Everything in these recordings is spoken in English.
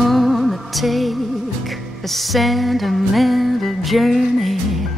gonna take a sentimental journey.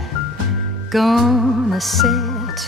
Gonna set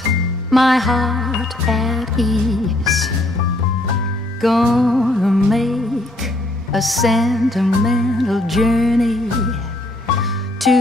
my heart at ease. Gonna make a sentimental journey to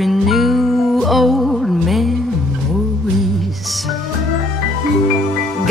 renew old memories.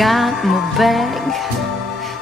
Got my bag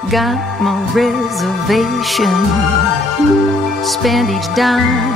got my reservation, spend each dime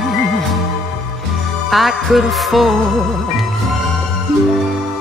I could afford,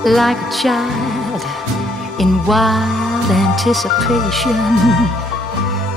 like a child in wild anticipation.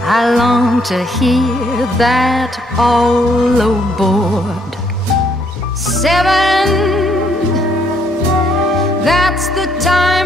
I long to hear that all aboard. Seven, that's the time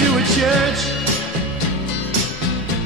into a church.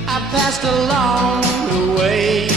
I passed along the way.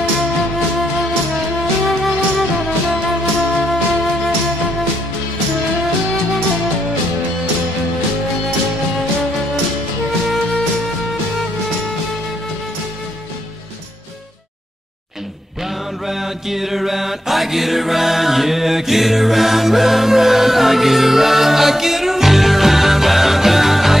Round, round, get around, I get around, yeah, get around, round, round, I get around, I get around, get around, round, round, I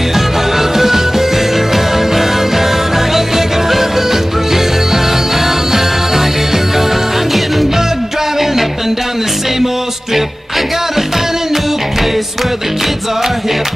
get around, get around, round, round, I get around. I'm getting bug driving up and down the same old strip. I gotta find a new place where the kids are hip.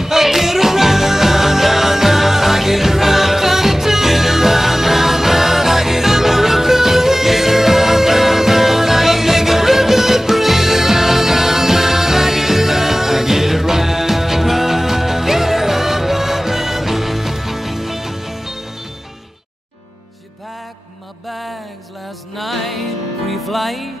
Pre-flight.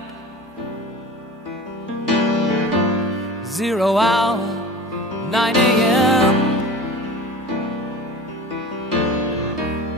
Zero hour, 9 a.m.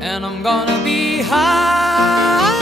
And I'm gonna be high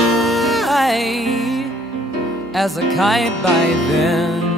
as a kite by then.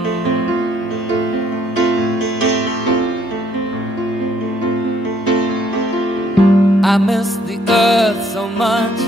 I miss the earth so much.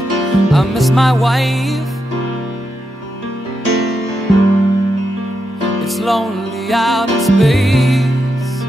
I miss my wife. Lonely out in space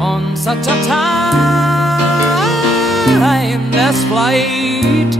on such a timeless flight.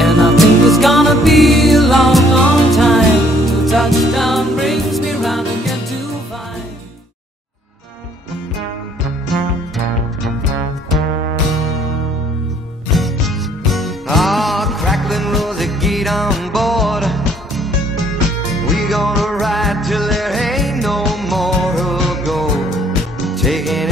And I think it's gonna be a long, long time till touchdown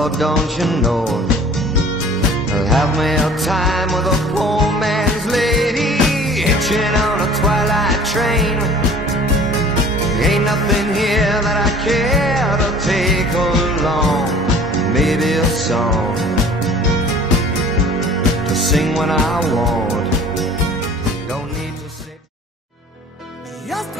Lord, don't you know? I'll have me a time with a poor man's lady, hitching on a twilight train. Ain't nothing here that I care to take along. Maybe a song to sing when I want.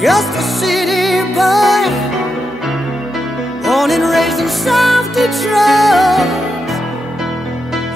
Just a city boy, born and raised in South Detroit.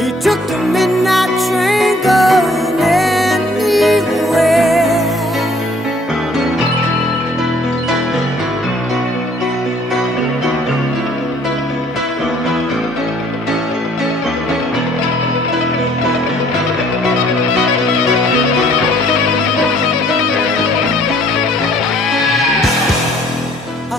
He took the midnight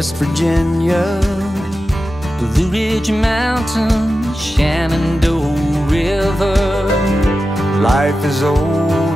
West Virginia. Blue Ridge Mountains, Shenandoah River. Life is old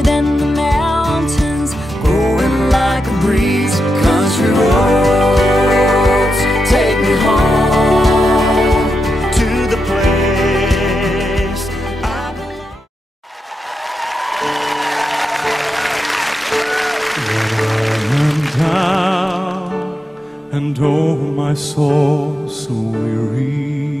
oh my soul so weary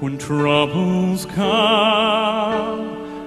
when troubles come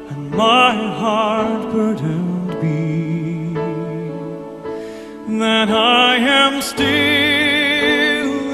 and my heart burdened be that I am still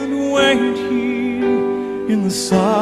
and wait here in the silence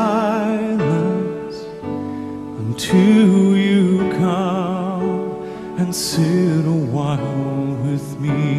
until you come and sit a while with me.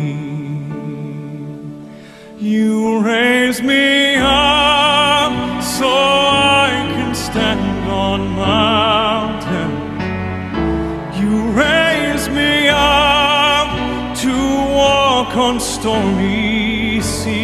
Raise me up so I can stand on mountains. You raise me up to walk on stormy seas.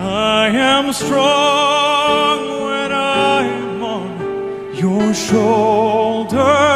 I am strong when I'm on your shoulders.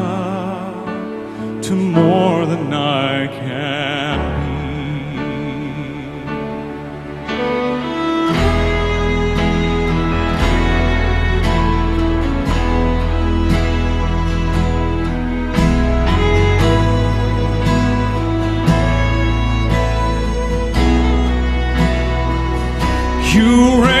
You raise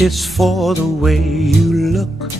is for the way you look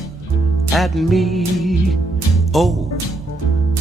at me. O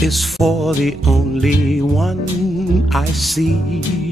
is for the only one I see.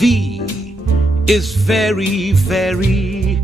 V is very, very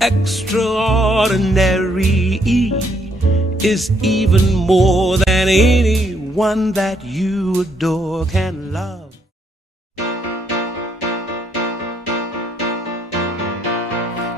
extraordinary. E is even more than anyone that you adore can love.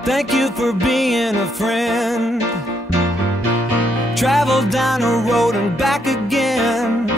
Thank you for being a friend. Travel down a road and back again.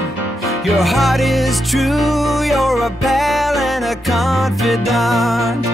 Your heart is true, you're a pal and a confidant.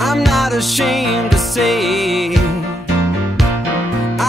I'm not ashamed to say,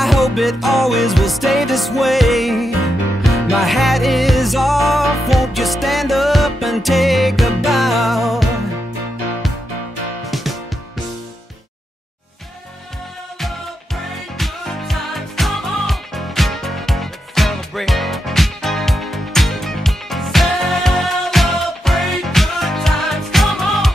I hope it always will stay this way. My hat is off, won't you stand up and take a bow?